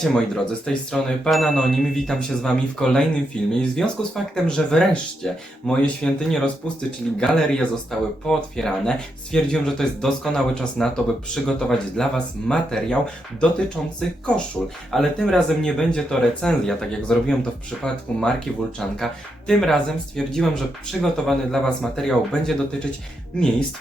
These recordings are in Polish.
Cześć moi drodzy, z tej strony Pan Anonim, witam się z Wami w kolejnym filmie i w związku z faktem, że wreszcie moje świątynie rozpusty, czyli galerie zostały pootwierane, stwierdziłem, że to jest doskonały czas na to, by przygotować dla Was materiał dotyczący koszul, ale tym razem nie będzie to recenzja, tak jak zrobiłem to w przypadku marki Wulczanka, tym razem stwierdziłem, że przygotowany dla Was materiał będzie dotyczyć miejsc,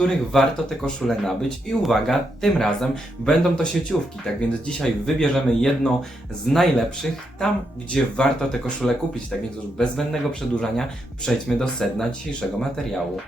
których warto te koszule nabyć i uwaga, tym razem będą to sieciówki, tak więc dzisiaj wybierzemy jedną z najlepszych tam, gdzie warto te koszule kupić, tak więc już bez zbędnego przedłużania przejdźmy do sedna dzisiejszego materiału.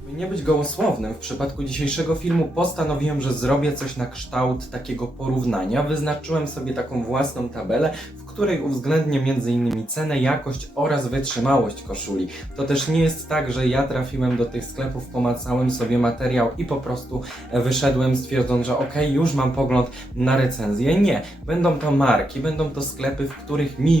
Nie być gołosłownym, w przypadku dzisiejszego filmu postanowiłem, że zrobię coś na kształt takiego porównania. Wyznaczyłem sobie taką własną tabelę, w której uwzględnię m.in. cenę, jakość oraz wytrzymałość koszuli. To też nie jest tak, że ja trafiłem do tych sklepów, pomacałem sobie materiał i po prostu e, wyszedłem stwierdząc, że ok, już mam pogląd na recenzję. Nie. Będą to marki, będą to sklepy, w których mi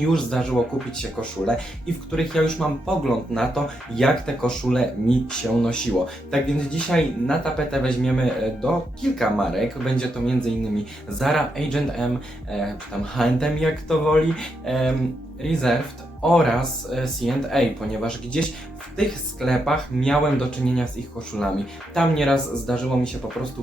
już zdarzyło kupić się koszule i w których ja już mam pogląd na to, jak te koszule mi się nosiło. Tak więc dzisiaj na tapetę weźmiemy e, do kilka marek. Będzie to m.in. Zara, H&M, e, czy tam H&M jak to woli, em, Reserved oraz e, C&A, ponieważ gdzieś w tych sklepach miałem do czynienia z ich koszulami. Tam nieraz zdarzyło mi się po prostu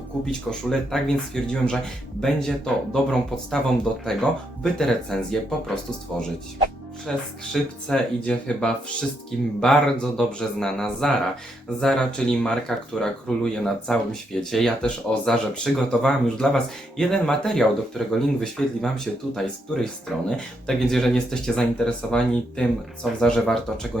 kupić koszulę, tak więc stwierdziłem, że będzie to dobrą podstawą do tego, by te recenzje po prostu stworzyć. Przez skrzypce idzie chyba wszystkim bardzo dobrze znana Zara. Zara, czyli marka, która króluje na całym świecie. Ja też o Zarze przygotowałem już dla Was jeden materiał, do którego link wyświetli Wam się tutaj z której strony. Tak więc, jeżeli jesteście zainteresowani tym, co w Zarze warto, czego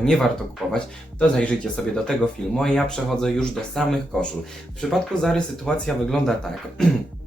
nie warto kupować, to zajrzyjcie sobie do tego filmu, a ja przechodzę już do samych koszul. W przypadku Zary sytuacja wygląda tak.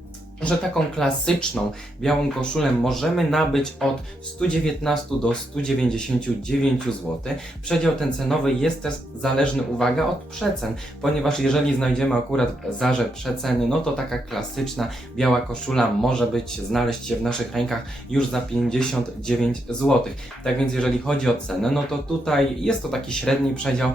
że taką klasyczną białą koszulę możemy nabyć od 119 do 199 zł. Przedział ten cenowy jest też zależny, uwaga, od przecen, ponieważ jeżeli znajdziemy akurat w Zarze przeceny, no to taka klasyczna biała koszula może być, znaleźć się w naszych rękach już za 59 zł. Tak więc jeżeli chodzi o cenę, no to tutaj jest to taki średni przedział.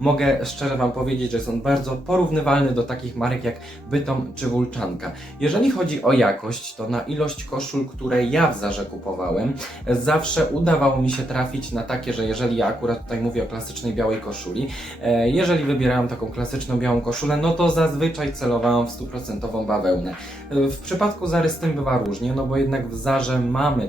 Mogę szczerze Wam powiedzieć, że jest on bardzo porównywalny do takich marek jak Bytom czy Wulczanka. Jeżeli chodzi o jakość, to na ilość koszul, które ja w Zarze kupowałem, zawsze udawało mi się trafić na takie, że jeżeli ja akurat tutaj mówię o klasycznej białej koszuli, e, jeżeli wybierałem taką klasyczną białą koszulę, no to zazwyczaj celowałem w stuprocentową bawełnę. E, W przypadku Zary z tym bywa różnie, no bo jednak w Zarze mamy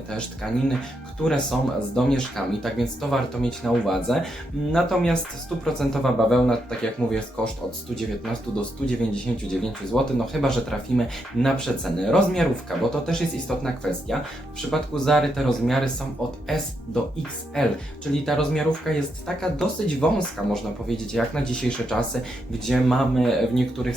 też tkaniny, które są z domieszkami, tak więc to warto mieć na uwadze. Natomiast stuprocentowa bawełna, tak jak mówię, jest koszt od 119 do 199 zł, no chyba, że trafimy na przeceny. Rozmiarówka, bo to też jest istotna kwestia. W przypadku Zary te rozmiary są od S do XL, czyli ta rozmiarówka jest taka dosyć wąska, można powiedzieć, jak na dzisiejsze czasy, gdzie mamy w niektórych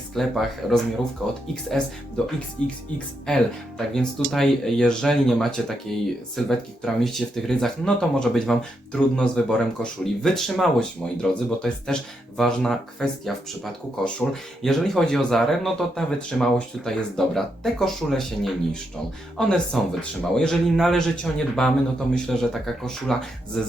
sklepach rozmiarówkę od XS do XXXL. Tak więc tutaj, jeżeli nie macie takiej sylwetki, która mieści się w tych rydzach, no to może być Wam trudno z wyborem koszuli. Wytrzymałość, moi drodzy, bo to jest też ważna kwestia w przypadku koszul. Jeżeli chodzi o Zarę, no to ta wytrzymałość tutaj jest dobra. Te koszule się nie niszczą. One są wytrzymałe. Jeżeli należycie o nie dbamy, no to myślę, że taka koszula z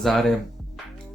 Zary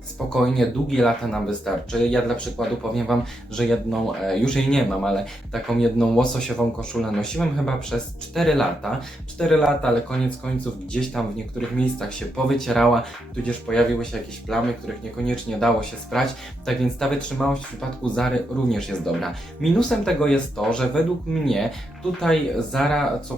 spokojnie, długie lata nam wystarczy. Ja dla przykładu powiem Wam, że jedną, e, już jej nie mam, ale taką jedną łososiową koszulę nosiłem chyba przez 4 lata. 4 lata, ale koniec końców gdzieś tam w niektórych miejscach się powycierała, tudzież pojawiły się jakieś plamy, których niekoniecznie dało się sprać. Tak więc ta wytrzymałość w przypadku Zary również jest dobra. Minusem tego jest to, że według mnie tutaj Zara co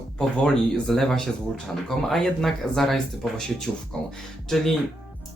powoli zlewa się z Wulczanką, a jednak Zara jest typowo sieciówką. Czyli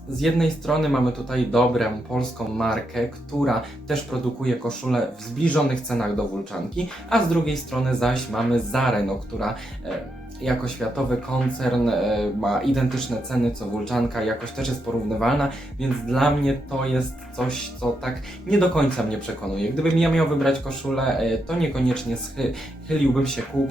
z jednej strony mamy tutaj dobrą polską markę, która też produkuje koszule w zbliżonych cenach do Wulczanki, a z drugiej strony zaś mamy Zarę, no, która e, jako światowy koncern e, ma identyczne ceny co Wulczanka, jakoś też jest porównywalna, więc dla mnie to jest coś, co tak nie do końca mnie przekonuje. Gdybym ja miał wybrać koszulę, e, to niekoniecznie schyliłbym się ku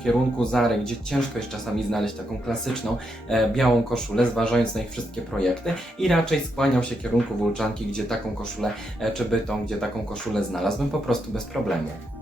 kierunku Zary, gdzie ciężko jest czasami znaleźć taką klasyczną e, białą koszulę, zważając na ich wszystkie projekty i raczej skłaniał się kierunku Wulczanki, gdzie taką koszulę, czy Bytą, gdzie taką koszulę znalazłbym po prostu bez problemu.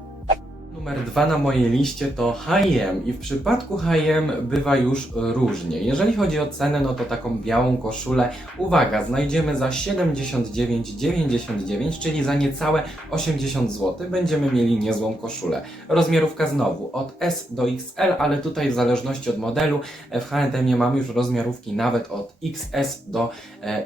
Numer dwa na mojej liście to H&M i w przypadku H&M bywa już różnie. Jeżeli chodzi o cenę, no to taką białą koszulę, uwaga, znajdziemy za 79,99, czyli za niecałe 80 zł będziemy mieli niezłą koszulę. Rozmiarówka znowu od S do XL, ale tutaj w zależności od modelu w H&M mamy już rozmiarówki nawet od XS do e,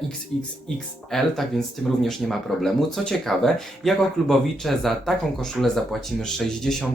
XXXL, tak więc z tym również nie ma problemu. Co ciekawe, jako klubowicze za taką koszulę zapłacimy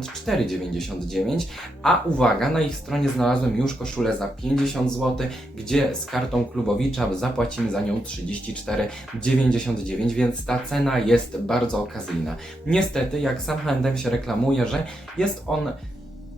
64,99, a uwaga, na ich stronie znalazłem już koszulę za 50 zł, gdzie z kartą klubowicza zapłacimy za nią 34,99, więc ta cena jest bardzo okazyjna. Niestety, jak sam H&M się reklamuje, że jest on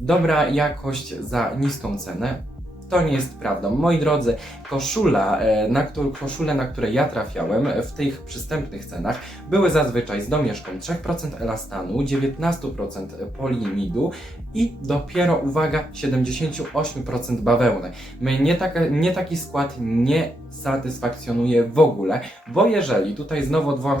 dobra jakość za niską cenę, to nie jest prawdą. Moi drodzy, koszula, e, na któr, koszule, na które ja trafiałem e, w tych przystępnych cenach, były zazwyczaj z domieszką 3% elastanu, 19% polimidu i dopiero, uwaga, 78% bawełny. Mnie nie, taka, nie taki skład nie satysfakcjonuje w ogóle, bo jeżeli, tutaj znowu odwołam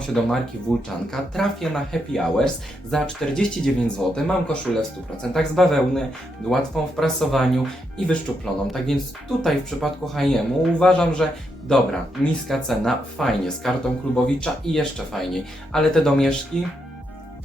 się do marki Wulczanka, trafię na Happy Hours za 49 zł, mam koszulę w 100% z bawełny, łatwą w prasowaniu i wyszczuploną. Tak więc tutaj w przypadku H&M uważam, że dobra, niska cena, fajnie, z kartą klubowicza i jeszcze fajniej, ale te domieszki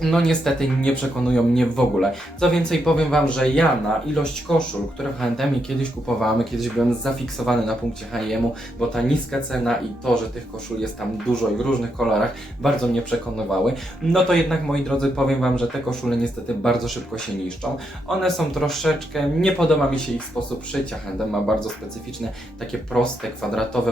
no niestety nie przekonują mnie w ogóle. Co więcej, powiem Wam, że ja na ilość koszul, które w H&M kiedyś kupowałem, kiedyś byłem zafiksowany na punkcie H&M, bo ta niska cena i to, że tych koszul jest tam dużo i w różnych kolorach, bardzo mnie przekonywały. No to jednak, moi drodzy, powiem Wam, że te koszule niestety bardzo szybko się niszczą. One są troszeczkę, nie podoba mi się ich sposób szycia. H&M ma bardzo specyficzne, takie proste, kwadratowe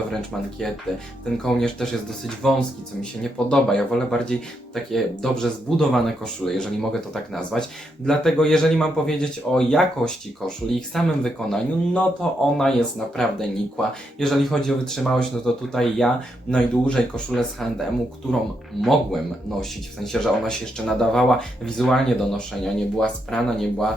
wręcz mankiety. Ten kołnierz też jest dosyć wąski, co mi się nie podoba. Ja wolę bardziej takie dobrze zbudowane koszule, jeżeli mogę to tak nazwać. Dlatego, jeżeli mam powiedzieć o jakości koszul i ich samym wykonaniu, no to ona jest naprawdę nikła. Jeżeli chodzi o wytrzymałość, no to tutaj ja najdłużej koszulę z H&M, którą mogłem nosić, w sensie, że ona się jeszcze nadawała wizualnie do noszenia, nie była sprana, nie była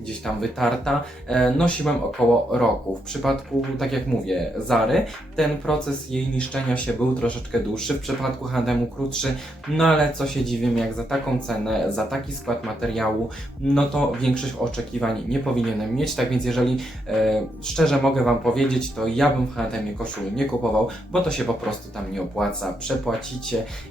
gdzieś tam wytarta, e, nosiłem około roku. W przypadku, tak jak mówię, Zary, ten proces jej niszczenia się był troszeczkę dłuższy, w przypadku H&M krótszy, no ale co się dziwię, jak za taką cenę za taki skład materiału, no to większych oczekiwań nie powinienem mieć. Tak więc, jeżeli e, szczerze mogę Wam powiedzieć, to ja bym w H&M koszul nie kupował, bo to się po prostu tam nie opłaca. Przepłacicie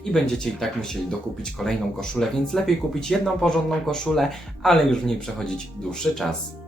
i będziecie i tak musieli dokupić kolejną koszulę, więc lepiej kupić jedną porządną koszulę, ale już w niej przechodzić dłuższy czas.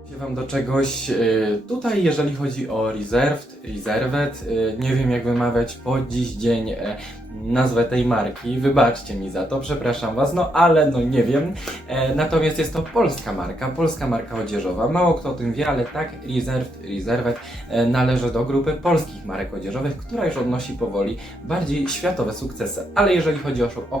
Idę Wam do czegoś. y, Tutaj, jeżeli chodzi o Reserved, Reserved, y, nie wiem jak wymawiać po dziś dzień e, nazwę tej marki. Wybaczcie mi za to, przepraszam Was, no ale no nie wiem. E, Natomiast jest to polska marka, polska marka odzieżowa. Mało kto o tym wie, ale tak, Reserved, Reserved e, należy do grupy polskich marek odzieżowych, która już odnosi powoli bardziej światowe sukcesy. Ale jeżeli chodzi o, o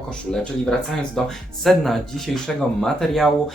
koszulę, czyli wracając do sedna dzisiejszego materiału,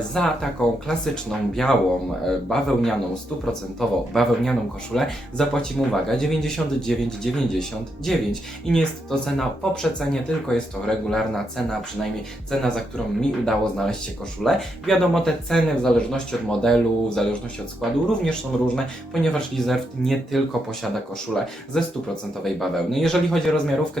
za taką klasyczną, białą, e, bawełnianą, stuprocentowo bawełnianą koszulę zapłacimy, uwaga, 99,99 i nie jest to cena po przecenie, tylko jest to regularna cena, przynajmniej cena, za którą mi udało znaleźć się koszulę. Wiadomo, te ceny w zależności od modelu, w zależności od składu również są różne, ponieważ Reserved nie tylko posiada koszulę ze stuprocentowej bawełny. Jeżeli chodzi o rozmiarówkę,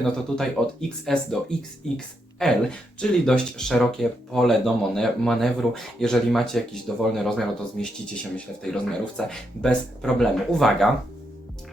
no to tutaj od XS do XX L, czyli dość szerokie pole do manewru. Jeżeli macie jakiś dowolny rozmiar, no to zmieścicie się, myślę, w tej rozmiarówce bez problemu. Uwaga!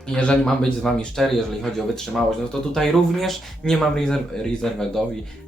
Jeżeli mam być z Wami szczery, jeżeli chodzi o wytrzymałość, no to tutaj również nie mam rezerw-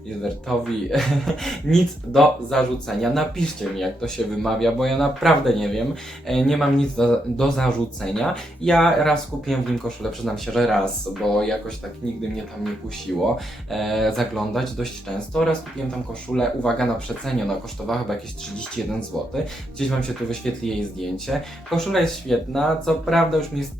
rezerwtowi nic do zarzucenia. Napiszcie mi, jak to się wymawia, bo ja naprawdę nie wiem. E, Nie mam nic do, do zarzucenia. Ja raz kupiłem w nim koszulę, przyznam się, że raz, bo jakoś tak nigdy mnie tam nie kusiło e, zaglądać dość często. Raz kupiłem tam koszulę, uwaga na przecenie, ona kosztowała chyba jakieś 31 zł. Gdzieś Wam się tu wyświetli jej zdjęcie. Koszula jest świetna, co prawda już mi jest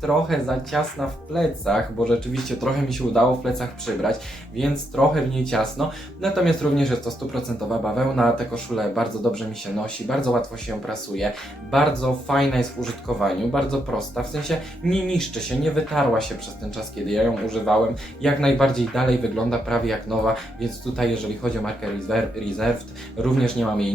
trochę za ciasna w plecach, bo rzeczywiście trochę mi się udało w plecach przybrać, więc trochę w niej ciasno. Natomiast również jest to stuprocentowa bawełna, te koszule bardzo dobrze mi się nosi, bardzo łatwo się ją prasuje, bardzo fajna jest w użytkowaniu, bardzo prosta, w sensie nie niszczy się, nie wytarła się przez ten czas, kiedy ja ją używałem, jak najbardziej dalej wygląda prawie jak nowa, więc tutaj jeżeli chodzi o markę Reserv- Reserved, również nie mam jej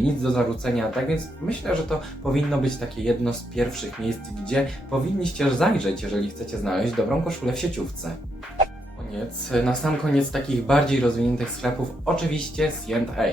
nic do zarzucenia, tak więc myślę, że to powinno być takie jedno z pierwszych miejsc, gdzie powinniście zajrzeć, jeżeli chcecie znaleźć dobrą koszulę w sieciówce. Koniec, na sam koniec takich bardziej rozwiniętych sklepów, oczywiście C&A.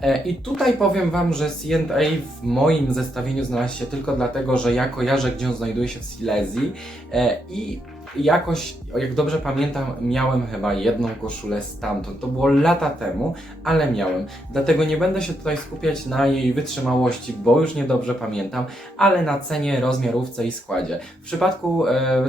E, I tutaj powiem Wam, że C&A w moim zestawieniu znalazł się tylko dlatego, że ja kojarzę, gdzie on znajduje się w Silesii e, i jakoś, jak dobrze pamiętam, miałem chyba jedną koszulę stamtąd. To było lata temu, ale miałem. Dlatego nie będę się tutaj skupiać na jej wytrzymałości, bo już niedobrze pamiętam, ale na cenie, rozmiarówce i składzie. W przypadku e,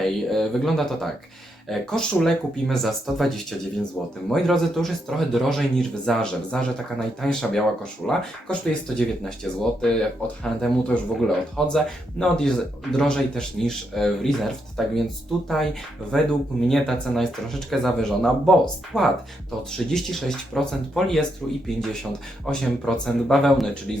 e, wygląda to tak. E, Koszulę kupimy za 129 zł. Moi drodzy, to już jest trochę drożej niż w Zarze. W Zarze taka najtańsza biała koszula kosztuje 119 zł. Od H&M to już w ogóle odchodzę. No jest drożej też niż e, w Reserved, tak więc tutaj według mnie ta cena jest troszeczkę zawyżona, bo skład to 36% poliestru i 58% bawełny, czyli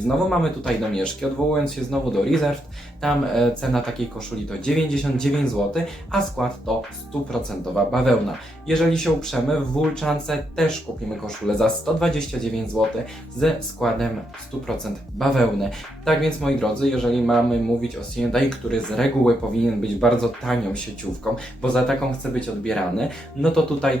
znowu mamy tutaj domieszki. Odwołując się znowu do Reserved, tam e, cena takiej koszuli to 99 zł, a skład to 100% bawełna. Jeżeli się uprzemy, w Wulczance też kupimy koszulę za 129 zł ze składem 100% bawełny. Tak więc moi drodzy, jeżeli mamy mówić o C&A, który z reguły powinien być bardzo tanią sieciówką, bo za taką chce być odbierany, no to tutaj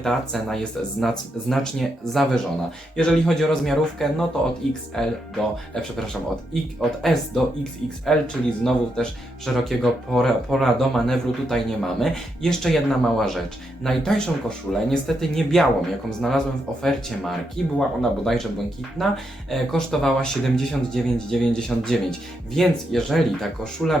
ta cena jest znac- znacznie zawyżona. Jeżeli chodzi o rozmiarówkę, no to od XL do, e, przepraszam, od, I, od S do XXL, czyli znowu też szerokiego pora, pola do manewru tutaj nie mamy. Jeszcze jedna mała rzecz. Najtańszą koszulę, niestety nie białą, jaką znalazłem w ofercie marki, była ona bodajże błękitna, e, kosztowała 79,99. Więc jeżeli ta koszula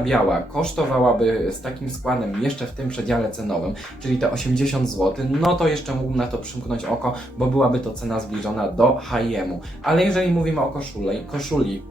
biała kosztowałaby z takim składem jeszcze w tym przedziale cenowym, czyli te 80 zł, no to jeszcze mógłbym na to przymknąć oko, bo byłaby to cena zbliżona do H&M-u. Ale jeżeli mówimy o koszuli, koszuli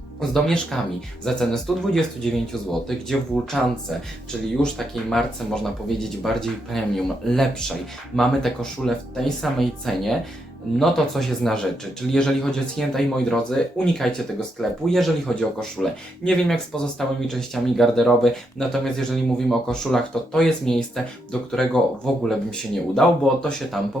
z domieszkami za cenę 129 zł, gdzie w Wulczance, czyli już takiej marce można powiedzieć bardziej premium, lepszej, mamy te koszule w tej samej cenie, no to coś jest na rzeczy. Czyli jeżeli chodzi o Sienta i moi drodzy, unikajcie tego sklepu, jeżeli chodzi o koszule. Nie wiem jak z pozostałymi częściami garderoby, natomiast jeżeli mówimy o koszulach, to to jest miejsce, do którego w ogóle bym się nie udał, bo to się tam po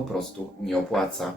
prostu nie opłaca.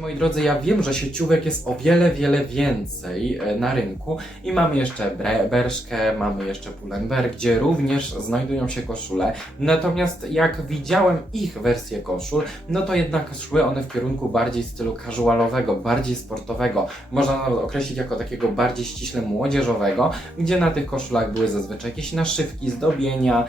Moi drodzy, ja wiem, że sieciówek jest o wiele, wiele więcej e, na rynku i mamy jeszcze Berszkę, mamy jeszcze Pull&Bear, gdzie również znajdują się koszule. Natomiast jak widziałem ich wersję koszul, no to jednak szły one w kierunku bardziej stylu casualowego, bardziej sportowego. Można nawet określić jako takiego bardziej ściśle młodzieżowego, gdzie na tych koszulach były zazwyczaj jakieś naszywki, zdobienia,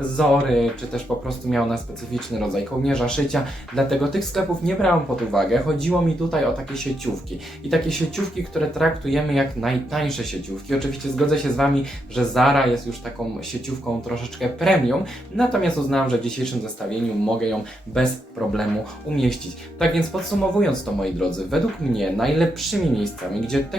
zory, czy też po prostu miał na specyficzny rodzaj kołnierza, szycia. Dlatego tych sklepów nie brałem pod uwagę. Chodziło mi tutaj o takie sieciówki. I takie sieciówki, które traktujemy jak najtańsze sieciówki. Oczywiście zgodzę się z Wami, że Zara jest już taką sieciówką troszeczkę premium, natomiast uznałem, że w dzisiejszym zestawieniu mogę ją bez problemu umieścić. Tak więc podsumowując to, moi drodzy, według mnie najlepszymi miejscami, gdzie te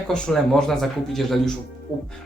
koszule można zakupić, jeżeli już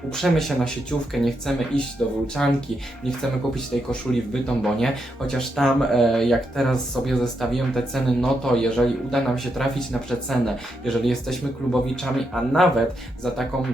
uprzemy się na sieciówkę, nie chcemy iść do Wulczanki, nie chcemy kupić tej koszuli w Bytombonie, chociaż tam, e, jak teraz sobie zestawiłem te ceny, no to jeżeli uda nam się trafić na przecenę, jeżeli jesteśmy klubowiczami, a nawet za taką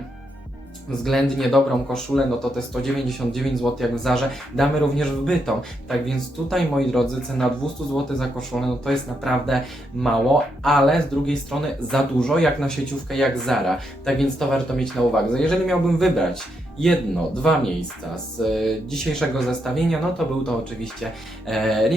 względnie dobrą koszulę, no to te 199 zł jak w Zarze damy również w Bytom. Tak więc tutaj, moi drodzy, cena 200 zł za koszulę, no to jest naprawdę mało, ale z drugiej strony za dużo jak na sieciówkę jak Zara. Tak więc to warto mieć na uwadze. Jeżeli miałbym wybrać jedno, dwa miejsca z e, dzisiejszego zestawienia, no to był to oczywiście e,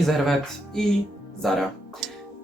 i Zara.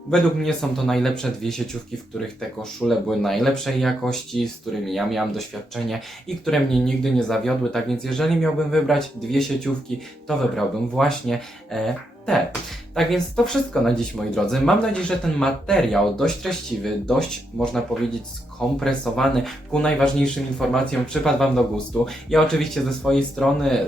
Według mnie są to najlepsze dwie sieciówki, w których te koszule były najlepszej jakości, z którymi ja miałam doświadczenie i które mnie nigdy nie zawiodły. Tak więc, jeżeli miałbym wybrać dwie sieciówki, to wybrałbym właśnie e, te. Tak więc to wszystko na dziś, moi drodzy. Mam nadzieję, że ten materiał dość treściwy, dość można powiedzieć skompresowany ku najważniejszym informacjom przypadł Wam do gustu. Ja oczywiście ze swojej strony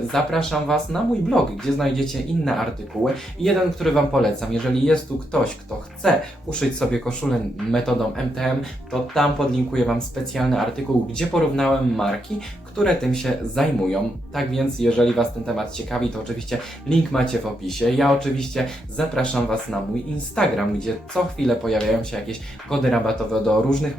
zapraszam Was na mój blog, gdzie znajdziecie inne artykuły. I jeden, który Wam polecam, jeżeli jest tu ktoś, kto chce uszyć sobie koszulę metodą MTM, to tam podlinkuję Wam specjalny artykuł, gdzie porównałem marki, które tym się zajmują. Tak więc, jeżeli Was ten temat ciekawi, to oczywiście link macie w opisie. Ja oczywiście zapraszam Was na mój Instagram, gdzie co chwilę pojawiają się jakieś kody rabatowe do różnych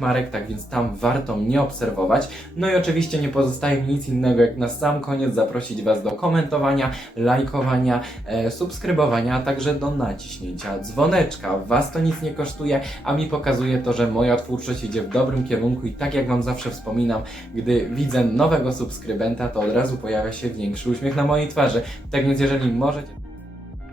marek, tak więc tam warto mnie obserwować. No i oczywiście nie pozostaje mi nic innego, jak na sam koniec zaprosić Was do komentowania, lajkowania, e, subskrybowania, a także do naciśnięcia dzwoneczka. Was to nic nie kosztuje, a mi pokazuje to, że moja twórczość idzie w dobrym kierunku i tak jak Wam zawsze wspominam, gdy widzę nowego subskrybenta, to od razu pojawia się większy uśmiech na mojej twarzy. Tak więc jeżeli możecie...